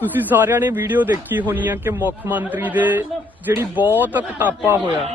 ਤੁਸੀਂ ਸਾਰਿਆਂ ਨੇ ਵੀਡੀਓ ਦੇਖੀ ਹੋਣੀ ਆ ਕਿ ਮੁੱਖ ਮੰਤਰੀ ਦੇ ਜਿਹੜੀ ਬਹੁਤ ਕਟਾਪਾ ਹੋਇਆ।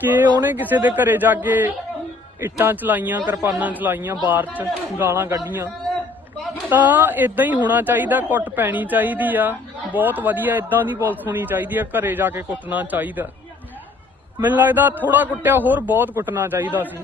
ਕਿ ਉਹਨੇ ਕਿਸੇ ਦੇ ਘਰੇ ਜਾ ਕੇ ਇੱਟਾਂ ਚਲਾਈਆਂ, ਕਿਰਪਾਨਾਂ ਚਲਾਈਆਂ, ਬਾਹਰ ਚ ਗਾਲਾਂ ਕੱਢੀਆਂ। ਤਾਂ ਇਦਾਂ ਹੀ ਹੋਣਾ ਚਾਹੀਦਾ, ਕੁੱਟ ਪੈਣੀ ਚਾਹੀਦੀ ਆ। ਬਹੁਤ ਵਧੀਆ ਇਦਾਂ ਦੀ ਪੁਲਿਸ ਹੋਣੀ ਚਾਹੀਦੀ ਆ, ਘਰੇ ਜਾ ਕੇ ਕੁੱਟਣਾ ਚਾਹੀਦਾ। ਮੈਨੂੰ ਲੱਗਦਾ ਥੋੜਾ ਕੁੱਟਿਆ ਹੋਰ ਬਹੁਤ ਕੁੱਟਣਾ ਚਾਹੀਦਾ ਸੀ।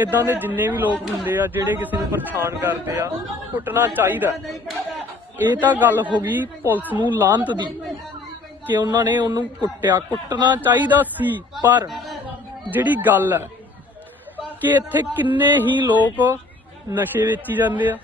ਇਦਾਂ ਦੇ ਜਿੰਨੇ ਵੀ ਲੋਕ ਹੁੰਦੇ ਆ, ਜਿਹੜੇ ਕਿਸੇ ਨੂੰ ਪਰੇਸ਼ਾਨ ਕਰਦੇ ਆ, ਕੁੱਟਣਾ ਚਾਹੀਦਾ। ਇਹ ਤਾਂ ਗੱਲ ਹੋ ਗਈ ਪੁਲਿਸ ਨੂੰ ਲਾਂਤ ਦੀ ਕਿ ਉਹਨਾਂ ਨੇ ਉਹਨੂੰ ਕੁੱਟਿਆ। ਕੁੱਟਣਾ ਚਾਹੀਦਾ ਸੀ, ਪਰ ਜਿਹੜੀ ਗੱਲ ਹੈ ਕਿ ਇੱਥੇ ਕਿੰਨੇ ਹੀ ਲੋਕ ਨਸ਼ੇ ਵੇਚੀ ਜਾਂਦੇ ਆ,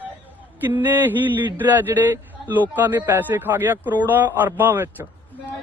ਕਿੰਨੇ ਹੀ ਲੀਡਰ ਆ ਜਿਹੜੇ ਲੋਕਾਂ ਦੇ ਪੈਸੇ ਖਾ ਗਿਆ ਕਰੋੜਾਂ ਅਰਬਾਂ ਵਿੱਚ।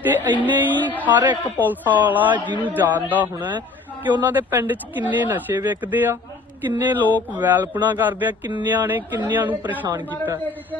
ਤੇ ਇੰਨੇ ਹੀ ਹਰ ਇੱਕ ਪੁਲਿਸ ਵਾਲਾ ਜਿਹਨੂੰ ਜਾਣਦਾ ਹੋਣਾ ਕਿ ਉਹਨਾਂ ਦੇ ਪਿੰਡ 'ਚ ਕਿੰਨੇ ਨਸ਼ੇ ਵਿਕਦੇ ਆ ਕਿੰਨੇ ਲੋਕ ਵੈਲਪਣਾ ਕਰਦੇ ਆ, ਕਿੰਨਿਆਂ ਨੇ ਕਿੰਨਿਆਂ ਨੂੰ ਪਰੇਸ਼ਾਨ ਕੀਤਾ।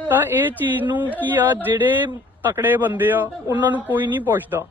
ਤਾਂ ਇਹ ਚੀਜ਼ ਨੂੰ ਕੀ ਆ, ਜਿਹੜੇ ਤਕੜੇ ਬੰਦੇ ਆ, ਉਹਨਾਂ ਨੂੰ ਕੋਈ ਨਹੀਂ ਪੁੱਛਦਾ।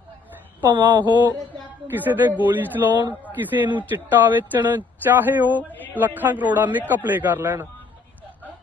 ਭਾਵੇਂ ਉਹ ਕਿਸੇ ਦੇ ਗੋਲੀ ਚਲਾਉਣ, ਕਿਸੇ ਨੂੰ ਚਿੱਟਾ ਵੇਚਣ, ਚਾਹੇ ਉਹ ਲੱਖਾਂ ਕਰੋੜਾਂ ਦੇ ਕਪਲੇ ਕਰ ਲੈਣ।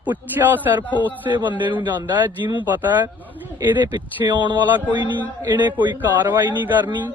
ਪੁੱਛਿਆ ਸਿਰਫ ਉਸੇ ਬੰਦੇ ਨੂੰ ਜਾਂਦਾ ਹੈ, ਜਿਹਨੂੰ ਪਤਾ ਹੈ, ਇਹਦੇ ਪਿੱਛੇ ਆਉਣ ਵਾਲਾ ਕੋਈ ਨਹੀਂ, ਇਹਨੇ ਕੋਈ ਕਾਰਵਾਈ ਨਹੀਂ ਕਰਨੀ।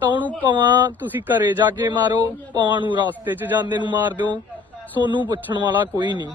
ਤਾਂ ਉਹਨੂੰ ਭਾਵੇਂ ਤੁਸੀਂ ਘਰੇ ਜਾ ਕੇ ਮਾਰੋ, ਭਾਵੇਂ ਨੂੰ ਰਸਤੇ 'ਚ ਜਾਂਦੇ ਨੂੰ ਮਾਰ ਦਿਓ। ਸੋਨੂੰ ਪੁੱਛਣ ਵਾਲਾ ਕੋਈ ਨਹੀਂ।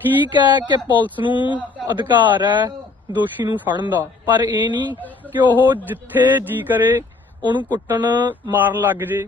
ਠੀਕ ਹੈ ਕਿ ਪੁਲਿਸ ਨੂੰ ਅਧਿਕਾਰ ਹੈ ਦੋਸ਼ੀ ਨੂੰ ਫੜਨ ਦਾ ਪਰ ਇਹ ਨਹੀਂ ਕਿ ਉਹ ਜਿੱਥੇ ਜੀ ਕਰੇ ਉਹਨੂੰ ਕੁੱਟਣ ਮਾਰਨ ਲੱਗ ਜੇ।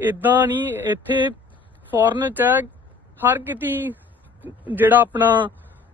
ਇਦਾਂ ਨਹੀਂ ਇੱਥੇ ਫੋਰਨ ਚ ਹੈ, ਹਰ ਕਿਤੇ ਜਿਹੜਾ ਆਪਣਾ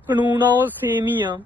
ਕਾਨੂੰਨ ਆ ਉਹ ਸੇਮ ਹੀ ਆ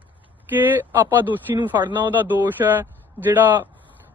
ਕਿ ਆਪਾਂ ਦੋਸ਼ੀ ਨੂੰ ਫੜਨਾ ਉਹਦਾ ਦੋਸ਼ ਹੈ ਜਿਹੜਾ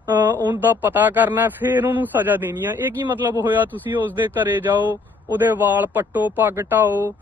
ਅਹ, ਉਹਦਾ ਪਤਾ ਕਰਨਾ ਫਿਰ ਉਹਨੂੰ ਸਜ਼ਾ ਦੇਣੀ ਆ। ਇਹ ਕੀ ਮਤਲਬ ਹੋਇਆ? ਤੁਸੀਂ ਉਸ ਦੇ ਘਰੇ ਜਾਓ ਉਹਦੇ ਵਾਲ ਪੱਟੋ, ਪੱਗ ਢਾਓ।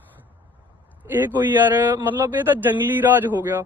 ਇਹ ਕੋਈ ਯਾਰ, ਮਤਲਬ ਇਹ ਤਾਂ ਜੰਗਲੀ ਰਾਜ ਹੋ ਗਿਆ।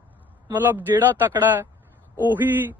ਮਤਲਬ ਜਿਹੜਾ ਤਕੜਾ ਹੈ, ਉਹੀ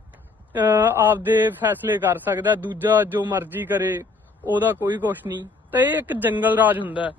ਆਪਦੇ ਫੈਸਲੇ ਕਰ ਸਕਦਾ ਦੂਜਾ ਜੋ ਮਰਜ਼ੀ ਕਰੇ, ਉਹਦਾ ਕੋਈ ਕੁਛ ਨਹੀਂ। ਤਾਂ ਇਹ ਇੱਕ ਜੰਗਲ ਰਾਜ ਹੁੰਦਾ ਹੈ।